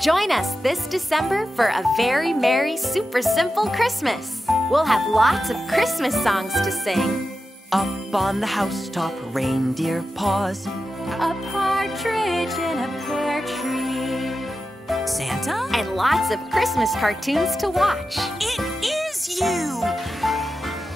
Join us this December for a very merry, super simple Christmas. We'll have lots of Christmas songs to sing. Up on the housetop, reindeer pause. A partridge in a pear tree. Santa? And lots of Christmas cartoons to watch. It is you!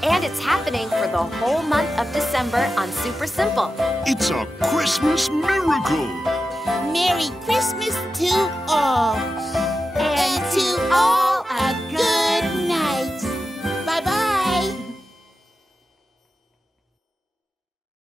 And it's happening for the whole month of December on Super Simple. It's a Christmas miracle! Merry Christmas to!